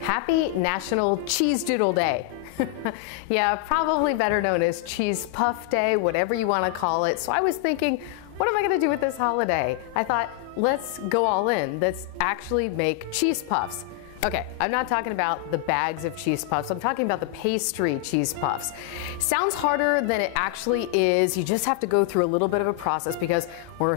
Happy National Cheese Doodle Day. yeah, probably better known as Cheese Puff Day, whatever you want to call it. So I was thinking, what am I going to do with this holiday? I thought, let's go all in. Let's actually make cheese puffs. Okay, I'm not talking about the bags of cheese puffs. I'm talking about the pastry cheese puffs. Sounds harder than it actually is. You just have to go through a little bit of a process because we're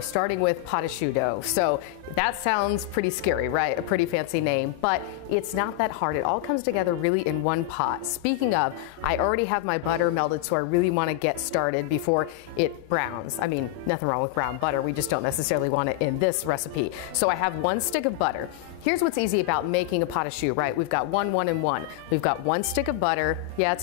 starting with pot dough. So that sounds pretty scary, right? A pretty fancy name, but it's not that hard. It all comes together really in one pot. Speaking of, I already have my butter melted, so I really want to get started before it browns. I mean, nothing wrong with brown butter. We just don't necessarily want it in this recipe. So I have one stick of butter. Here's what's easy about making a pot de choux, right? We've got one, one, and one. We've got one stick of butter. Yeah, it's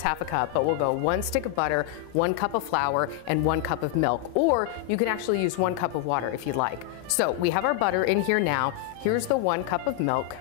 half a cup, but we'll go one stick of butter, one cup of flour, and one cup of milk. Or you can actually use one cup of water if you'd like. So we have our butter in here now. Here's the one cup of milk.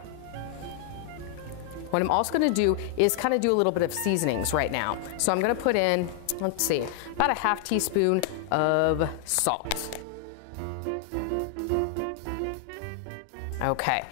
What I'm also gonna do is kind of do a little bit of seasonings right now. So I'm gonna put in, let's see, about a half teaspoon of salt. Okay,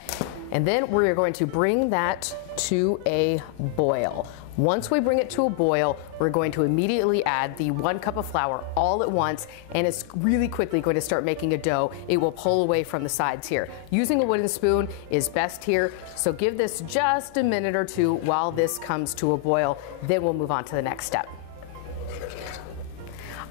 and then we're going to bring that to a boil. Once we bring it to a boil, we're going to immediately add the one cup of flour all at once, and it's really quickly going to start making a dough. It will pull away from the sides here. Using a wooden spoon is best here, so give this just a minute or two while this comes to a boil, then we'll move on to the next step.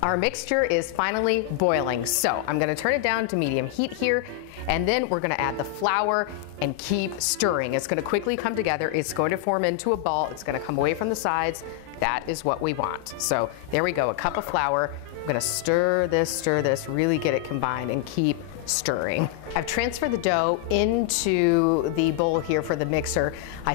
Our mixture is finally boiling, so I'm gonna turn it down to medium heat here and then we're gonna add the flour and keep stirring. It's gonna quickly come together. It's going to form into a ball. It's gonna come away from the sides. That is what we want. So there we go, a cup of flour. I'm gonna stir this, stir this, really get it combined and keep stirring. I've transferred the dough into the bowl here for the mixer. I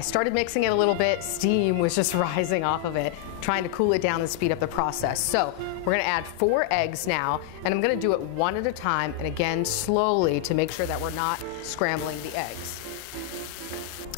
started mixing it a little bit. Steam was just rising off of it, trying to cool it down and speed up the process. So we're gonna add four eggs now, and I'm gonna do it one at a time, and again, slowly to make sure that we're not scrambling the eggs.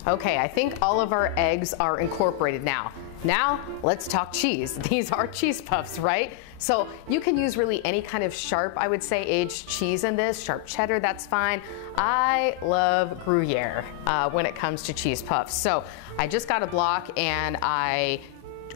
Okay, I think all of our eggs are incorporated now. Now, let's talk cheese. These are cheese puffs, right? So you can use really any kind of sharp, I would say, aged cheese in this. Sharp cheddar, that's fine. I love Gruyere uh, when it comes to cheese puffs. So I just got a block and I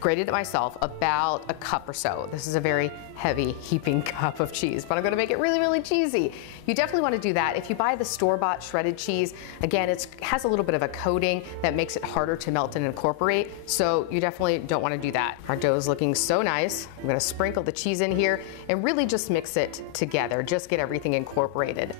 grated it myself, about a cup or so. This is a very heavy heaping cup of cheese, but I'm gonna make it really, really cheesy. You definitely wanna do that. If you buy the store-bought shredded cheese, again, it has a little bit of a coating that makes it harder to melt and incorporate, so you definitely don't wanna do that. Our dough is looking so nice. I'm gonna sprinkle the cheese in here and really just mix it together, just get everything incorporated.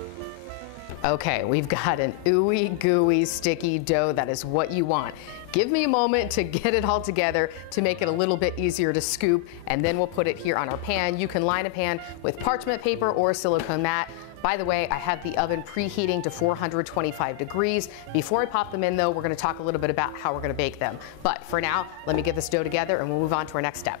Okay, we've got an ooey gooey sticky dough. That is what you want. Give me a moment to get it all together to make it a little bit easier to scoop, and then we'll put it here on our pan. You can line a pan with parchment paper or silicone mat. By the way, I have the oven preheating to 425 degrees. Before I pop them in though, we're gonna talk a little bit about how we're gonna bake them. But for now, let me get this dough together and we'll move on to our next step.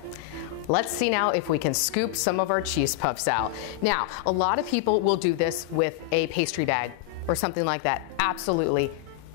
Let's see now if we can scoop some of our cheese puffs out. Now, a lot of people will do this with a pastry bag or something like that. Absolutely.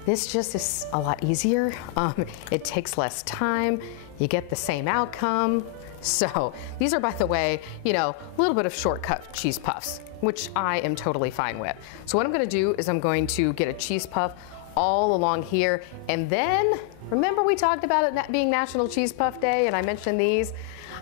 This just is a lot easier. Um, it takes less time. You get the same outcome. So these are, by the way, you know, a little bit of shortcut cheese puffs, which I am totally fine with. So what I'm gonna do is I'm going to get a cheese puff all along here. And then, remember we talked about it being National Cheese Puff Day and I mentioned these?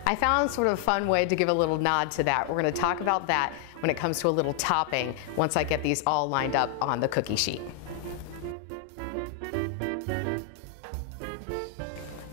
I found sort of a fun way to give a little nod to that. We're gonna talk about that when it comes to a little topping once I get these all lined up on the cookie sheet.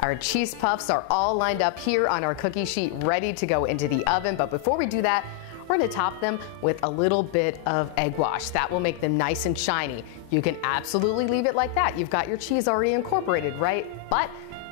Our cheese puffs are all lined up here on our cookie sheet, ready to go into the oven. But before we do that, we're gonna top them with a little bit of egg wash. That will make them nice and shiny. You can absolutely leave it like that. You've got your cheese already incorporated, right? But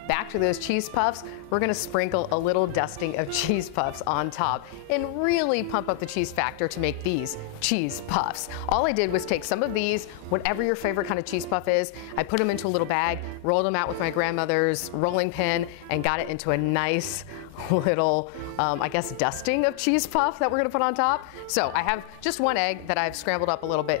Back to those cheese puffs, we're gonna sprinkle a little dusting of cheese puffs on top and really pump up the cheese factor to make these cheese puffs. All I did was take some of these, whatever your favorite kind of cheese puff is, I put them into a little bag, rolled them out with my grandmother's rolling pin, and got it into a nice little, um, I guess, dusting of cheese puff that we're gonna put on top. So I have just one egg that I've scrambled up a little bit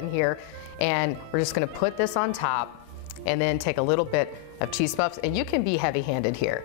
in here, and we're just gonna put this on top and then take a little bit of cheese puffs, and you can be heavy-handed here.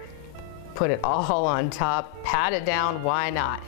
Put it all on top, pat it down, why not?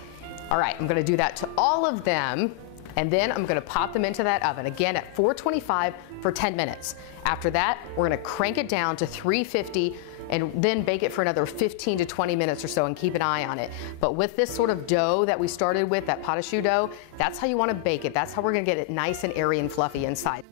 All right, I'm gonna do that to all of them. And then I'm gonna pop them into that oven, again at 425 for 10 minutes. After that, we're gonna crank it down to 350 and then bake it for another 15 to 20 minutes or so and keep an eye on it. But with this sort of dough that we started with, that pot choux dough, that's how you wanna bake it. That's how we're gonna get it nice and airy and fluffy inside.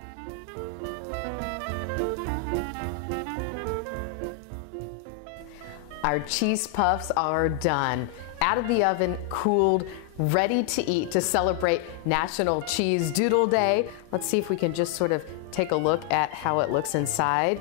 Our cheese puffs are done. Out of the oven, cooled, ready to eat to celebrate National Cheese Doodle Day. Let's see if we can just sort of take a look at how it looks inside.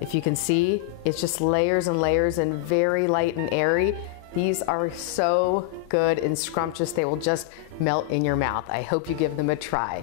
If you can see, it's just layers and layers and very light and airy. These are so good and scrumptious, they will just melt in your mouth. I hope you give them a try.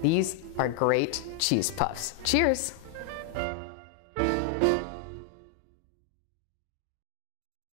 These are great cheese puffs. Cheers!